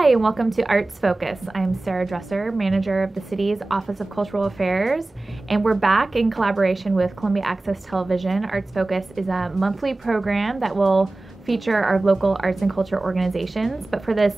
Hi, and welcome to Arts Focus. I'm Sarah Dresser, manager of the city's Office of Cultural Affairs, and we're back in collaboration with Columbia Access Television. Arts Focus is a monthly program that will feature our local arts and culture organizations. But for this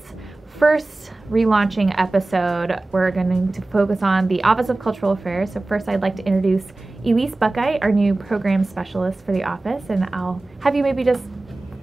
first relaunching episode, we're going to focus on the Office of Cultural Affairs. So, first, I'd like to introduce Elise Buchheit, our new program specialist for the office, and I'll have you maybe just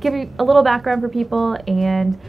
give you a little background for people and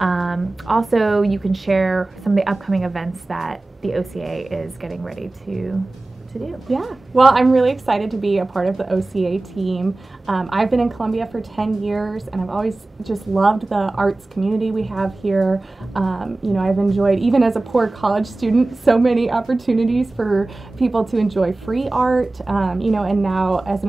um, also, you can share some of the upcoming events that the OCA is getting ready to to do. Yeah. Well, I'm really excited to be a part of the OCA team. Um, I've been in Columbia for 10 years and I've always just loved the arts community we have here. Um, you know, I've enjoyed, even as a poor college student, so many opportunities for people to enjoy free art, um, you know, and now as an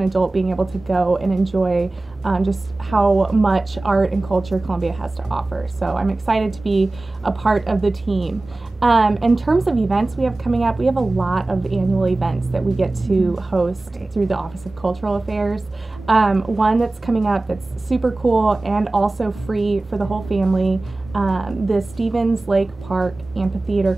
adult being able to go and enjoy um, just how much art and culture Columbia has to offer. So I'm excited to be a part of the team. Um, in terms of events we have coming up, we have a lot of annual events that we get to host through the Office of Cultural Affairs. Um, one that's coming up that's super cool and also free for the whole family um, the Stephens Lake Park Amphitheater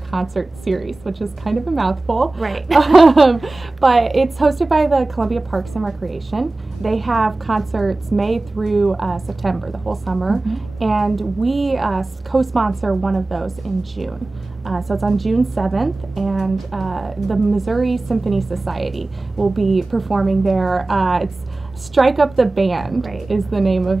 Concert Series, which is kind of a mouthful. Right. um, but it's hosted by the Columbia Parks and Recreation. They have concerts May through uh, September, the whole summer, mm-hmm. and we uh, co sponsor one of those in June. Uh, so it's on June 7th, and uh, the Missouri Symphony Society will be performing there. Uh, it's Strike Up the Band right. is the name of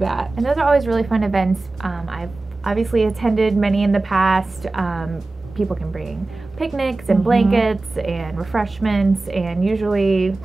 that. And those are always really fun events. Um, I've obviously attended many in the past. Um, people can bring picnics and mm-hmm. blankets and refreshments, and usually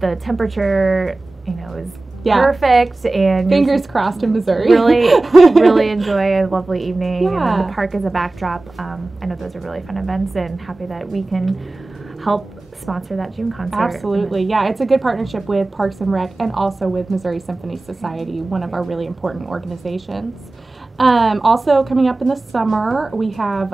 the temperature, you know, is yeah. perfect. And fingers crossed in Missouri. Really, really enjoy a lovely evening. Yeah. And the park is a backdrop. Um, I know those are really fun events, and happy that we can help sponsor that June concert. Absolutely, yeah. It's a good partnership with Parks and Rec and also with Missouri Symphony Society, one of our really important organizations. Um, also, coming up in the summer, we have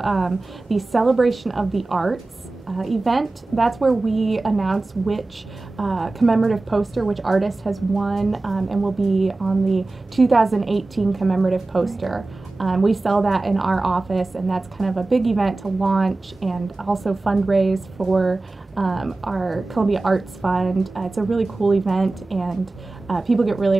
um, the Celebration of the Arts uh, event. That's where we announce which uh, commemorative poster, which artist has won, um, and will be on the 2018 commemorative poster. Um, we sell that in our office, and that's kind of a big event to launch and also fundraise for um, our Columbia Arts Fund. Uh, it's a really cool event, and uh, people get really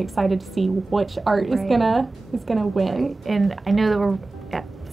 excited to see which art right. is gonna is gonna win. Right. And I know that we're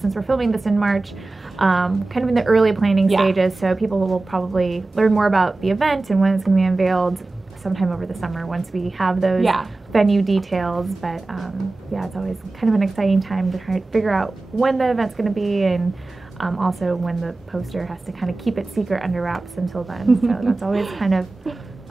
since we're filming this in March, um, kind of in the early planning yeah. stages, so people will probably learn more about the event and when it's going to be unveiled sometime over the summer once we have those yeah. venue details. But um, yeah, it's always kind of an exciting time to try to figure out when the event's going to be and um, also when the poster has to kind of keep it secret under wraps until then. So that's always kind of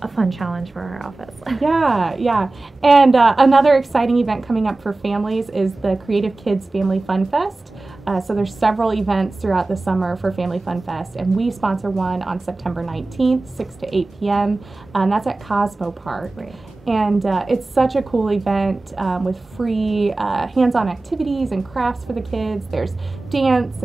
a fun challenge for our office. yeah, yeah. And uh, another exciting event coming up for families is the Creative Kids Family Fun Fest. Uh, so there's several events throughout the summer for Family Fun Fest, and we sponsor one on September 19th, 6 to 8 p.m. and that's at Cosmo Park. Right. And uh, it's such a cool event um, with free uh, hands on activities and crafts for the kids. There's dance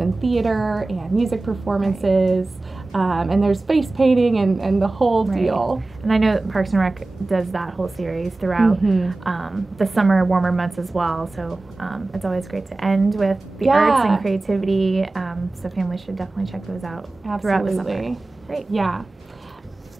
and theater and music performances. Right. Um, and there's face painting and, and the whole right. deal. And I know that Parks and Rec does that whole series throughout mm-hmm. um, the summer, warmer months as well. So um, it's always great to end with the yeah. arts and creativity. Um, so families should definitely check those out Absolutely. throughout the summer. Great. Yeah.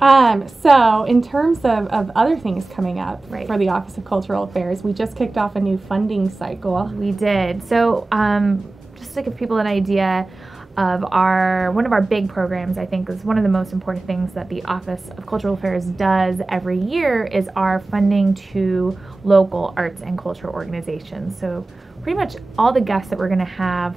Um, so, in terms of, of other things coming up right. for the Office of Cultural Affairs, we just kicked off a new funding cycle. We did. So, um, just to give people an idea of our one of our big programs, I think is one of the most important things that the Office of Cultural Affairs does every year is our funding to local arts and cultural organizations. So, pretty much all the guests that we're going to have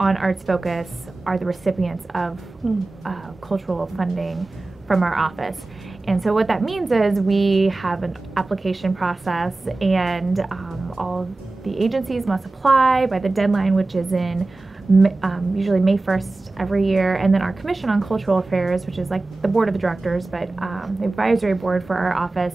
on Arts Focus are the recipients of mm. uh, cultural funding from our office. And so what that means is we have an application process and um, all the agencies must apply by the deadline, which is in um, usually May 1st every year. And then our Commission on Cultural Affairs, which is like the board of the directors, but um, the advisory board for our office,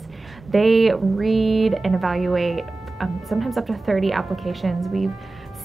they read and evaluate um, sometimes up to 30 applications. We've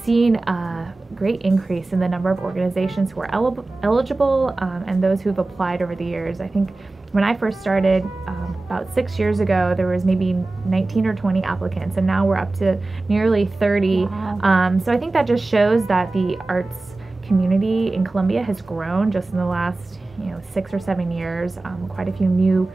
seen a great increase in the number of organizations who are el- eligible um, and those who have applied over the years. I think when I first started um, about six years ago, there was maybe 19 or 20 applicants, and now we're up to nearly 30. Wow. Um, so I think that just shows that the arts community in Columbia has grown just in the last you know six or seven years. Um, quite a few new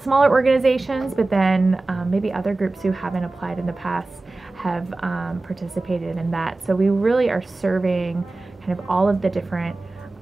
smaller organizations, but then um, maybe other groups who haven't applied in the past have um, participated in that. So we really are serving kind of all of the different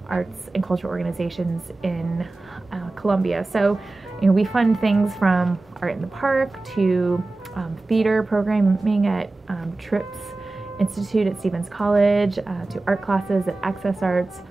arts and cultural organizations in uh, Columbia. So, you know, we fund things from art in the park to um, theater programming at um, TRYPS Institute at Stephens College uh, to art classes at Access Arts.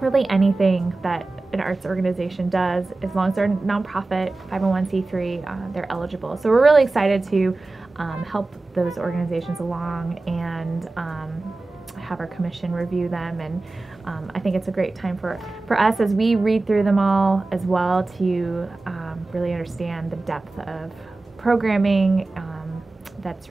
Really anything that an arts organization does, as long as they're nonprofit, 501c3, uh, they're eligible. So we're really excited to um, help those organizations along and um, have our commission review them. And um, I think it's a great time for, for us as we read through them all as well to um, really understand the depth of programming um, that's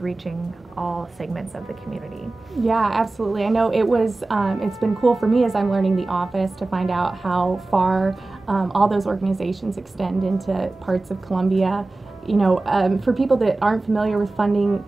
reaching all segments of the community. Yeah, absolutely. I know it was, um, it's been cool for me as I'm learning the office to find out how far um, all those organizations extend into parts of Columbia. You know, um, for people that aren't familiar with funding,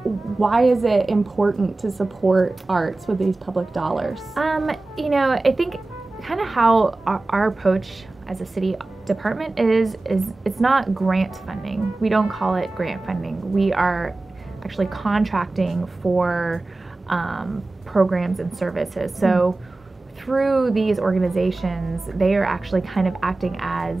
why is it important to support arts with these public dollars? Um, you know, I think kind of how our, our approach as a city department is is it's not grant funding. We don't call it grant funding. We are actually contracting for um, programs and services. So mm. through these organizations, they are actually kind of acting as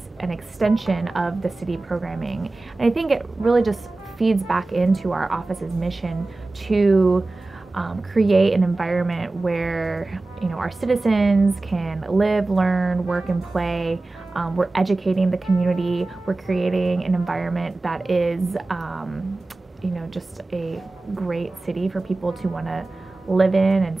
an extension of the city programming. And I think it really just feeds back into our office's mission to um, create an environment where you know our citizens can live, learn, work, and play. Um, we're educating the community. We're creating an environment that is um, you know just a great city for people to want to live in and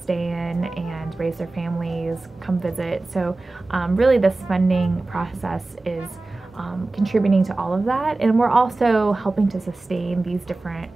stay in and raise their families, come visit. So um, really, this funding process is um, contributing to all of that, and we're also helping to sustain these different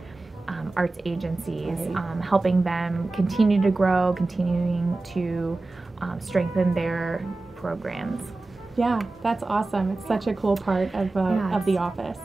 um, arts agencies, right. um, helping them continue to grow, continuing to um, strengthen their programs. Yeah, that's awesome. It's such a cool part of, uh, yeah, of the office.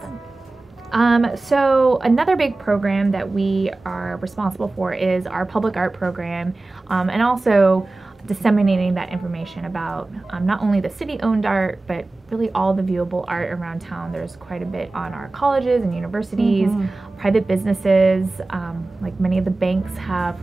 Um, so another big program that we are responsible for is our public art program, um, and also disseminating that information about um, not only the city-owned art, but really all the viewable art around town. There's quite a bit on our colleges and universities, mm-hmm. private businesses, um, like many of the banks have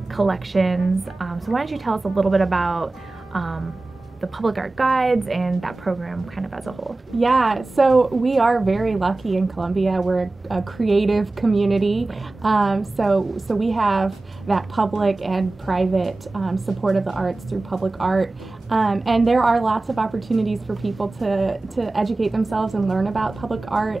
collections. Um, so why don't you tell us a little bit about um, the public art guides and that program kind of as a whole? Yeah, so we are very lucky in Columbia. We're a, a creative community. Um, so, so we have that public and private um, support of the arts through public art. Um, and there are lots of opportunities for people to, to educate themselves and learn about public art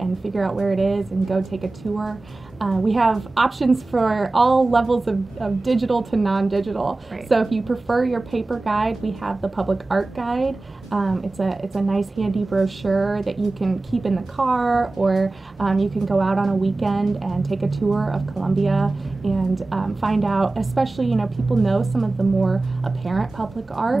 and figure out where it is and go take a tour. Uh, we have options for all levels of, of digital to non-digital. Right. So if you prefer your paper guide, we have the public art guide. Um, it's a it's a nice handy brochure that you can keep in the car, or um, you can go out on a weekend and take a tour of Columbia and um, find out. Especially, you know, people know some of the more apparent public art,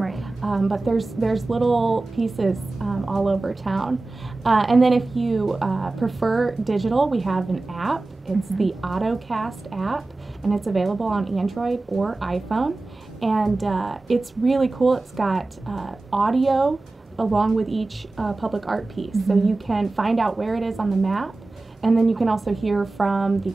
right. Um, but there's there's little pieces um, all over town. Uh, and then if you uh, prefer digital, we have an app. It's mm-hmm. the Otocast app, and it's available on Android or iPhone and uh, it's really cool. It's got uh, audio along with each uh, public art piece, mm-hmm. so you can find out where it is on the map, and then you can also hear from the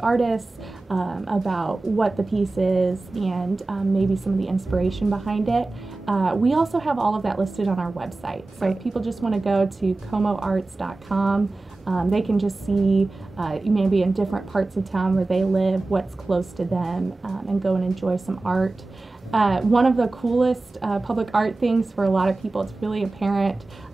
artists um, about what the piece is and um, maybe some of the inspiration behind it. Uh, we also have all of that listed on our website, so right. if people just want to go to comoarts.com. Um, they can just see uh, maybe in different parts of town where they live, what's close to them, um, and go and enjoy some art. Uh, one of the coolest uh, public art things for a lot of people, it's really apparent,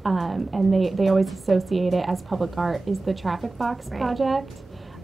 um, and they, they always associate it as public art, is the Traffic Box right. Project.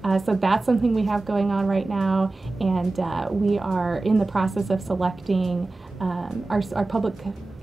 Uh, so that's something we have going on right now, and uh, we are in the process of selecting um, our, our public,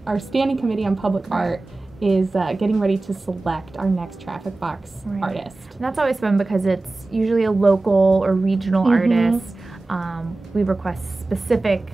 our standing committee on public right. art is uh, getting ready to select our next traffic box right. artist. And that's always fun because it's usually a local or regional mm-hmm. artist. Um, we request specific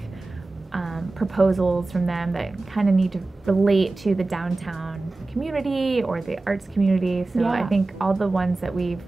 um, proposals from them that kind of need to relate to the downtown community or the arts community. So yeah. I think all the ones that we've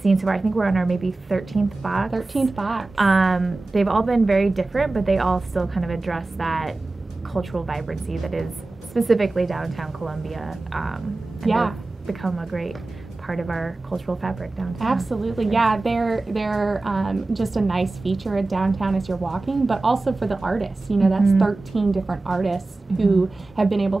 seen so far, I think we're on our maybe 13th box. 13th box. Um, they've all been very different, but they all still kind of address that cultural vibrancy that is specifically downtown Columbia. Um, and Yeah. become a great part of our cultural fabric downtown. Absolutely, yeah. They're they're um, just a nice feature at downtown as you're walking, but also for the artists. You know, that's Mhm. 13 different artists who have been able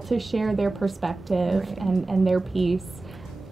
to share their perspective Right. and, and their piece.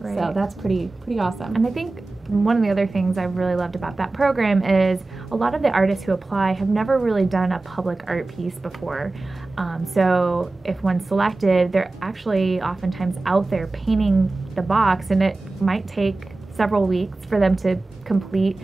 Right. So that's pretty pretty awesome. And I think one of the other things I've really loved about that program is a lot of the artists who apply have never really done a public art piece before. Um, so if one's selected, they're actually oftentimes out there painting the box, and it might take several weeks for them to complete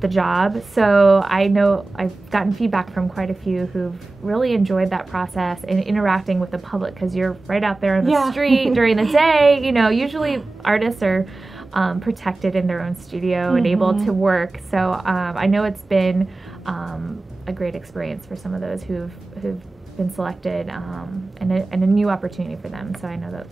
the job. So I know I've gotten feedback from quite a few who've really enjoyed that process and interacting with the public because you're right out there on the Yeah. street during the day. You know, usually artists are um, protected in their own studio and able to work. So um, I know it's been um, a great experience for some of those who've who've been selected um, and, a, and a new opportunity for them. So I know that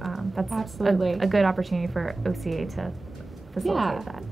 um, that's a- Absolutely. A, good opportunity for OCA to facilitate Yeah. that.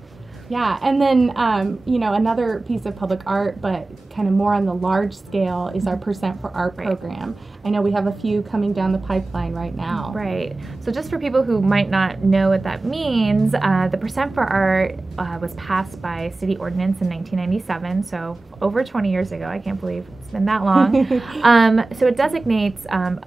Yeah, and then um, you know another piece of public art, but kind of more on the large scale, is our Percent for Art Right. program. I know we have a few coming down the pipeline right now. Right. So, just for people who might not know what that means, uh, the percent for art uh, was passed by city ordinance in 1997, so over 20 years ago. I can't believe it's been that long. um, so, it designates um,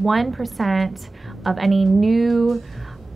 1% of any new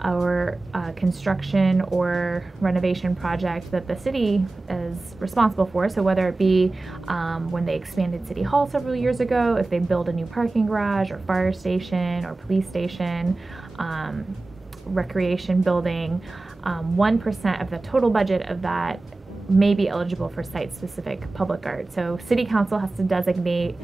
or uh, construction or renovation project that the city is responsible for. So whether it be um, when they expanded City Hall several years ago, if they build a new parking garage or fire station or police station, um, recreation building, um, 1% of the total budget of that may be eligible for site-specific public art. So city council has to designate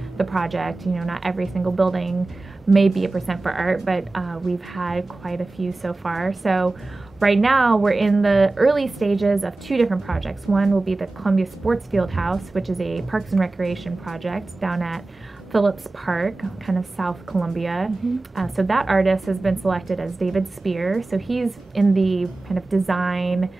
the project. You know, not every single building may be a percent for art, but uh, we've had quite a few so far. So right now we're in the early stages of two different projects. One will be the Columbia Sports Field House, which is a parks and recreation project down at Phillips Park, kind of South Columbia. Uh, so that artist has been selected as David Spear. So he's in the kind of design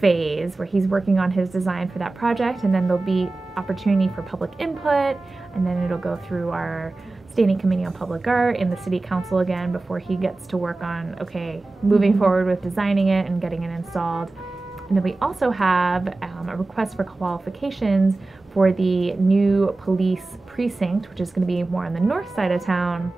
phase where he's working on his design for that project, and then there'll be opportunity for public input, and then it'll go through our standing committee on public art in the city council again before he gets to work on okay moving forward with designing it and getting it installed. And then we also have um, a request for qualifications for the new police precinct, which is going to be more on the north side of town.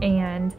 And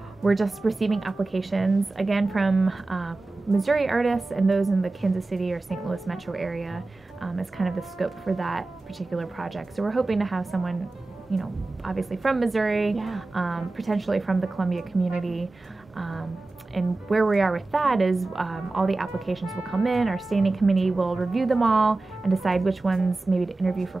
we're just receiving applications again from uh, Missouri artists and those in the Kansas City or St. Louis metro area um, as kind of the scope for that particular project. So we're hoping to have someone, you know, obviously from Missouri, Yeah. um, potentially from the Columbia community. Um, and where we are with that is um, all the applications will come in, our standing committee will review them all and decide which ones maybe to interview for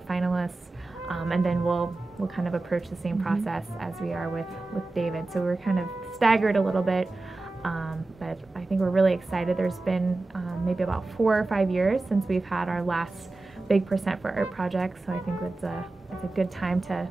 finalists. Um, and then we'll we'll kind of approach the same process as we are with with David. So we're kind of staggered a little bit, um, but I think we're really excited. There's been um, maybe about four or five years since we've had our last big percent for art project. So I think it's a it's a good time to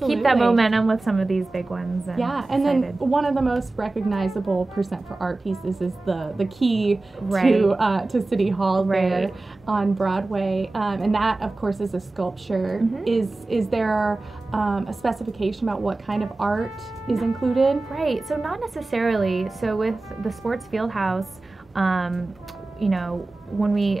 keep that momentum with some of these big ones. And Yeah, and then one of the most recognizable percent for art pieces is the the key Right. to uh, to City Hall there on Broadway, um, and that of course is a sculpture. Mhm. Is is there um, a specification about what kind of art is included? Right. So not necessarily. So with the sports field house, um, you know, when we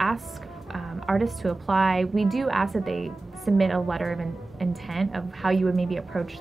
ask um, artists to apply, we do ask that they submit a letter of in- intent of how you would maybe approach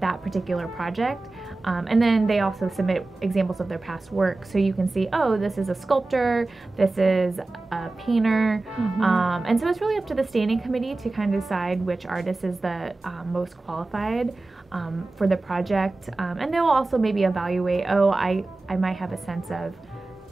that particular project. Um, and then they also submit examples of their past work. So you can see, oh, this is a sculptor, this is a painter. Um, and so it's really up to the standing committee to kind of decide which artist is the um, most qualified um, for the project. Um, and they'll also maybe evaluate, oh, I, I might have a sense of,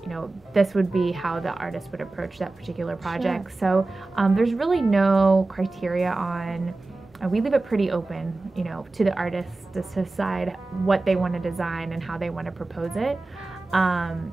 you know, this would be how the artist would approach that particular project. So um, there's really no criteria on. Uh, we leave it pretty open, you know, to the artists to decide what they want to design and how they want to propose it. Um,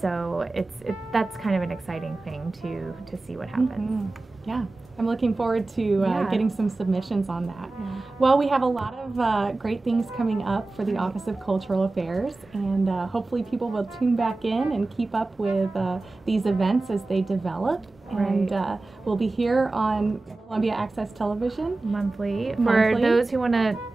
so it's it, that's kind of an exciting thing to to see what happens. Mhm. Yeah, I'm looking forward to uh, yeah. getting some submissions on that. Yeah. Well, we have a lot of uh, great things coming up for the Office of Cultural Affairs, and uh, hopefully people will tune back in and keep up with uh, these events as they develop. Right. And we'll be here on Columbia Access Television monthly. monthly. For those who want to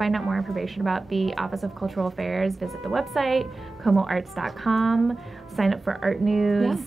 find out more information about the Office of Cultural Affairs, visit the website, comoarts.com, sign up for art news,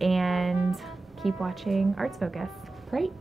yeah. and keep watching Arts Focus. Great.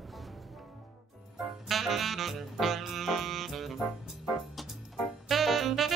Thank you.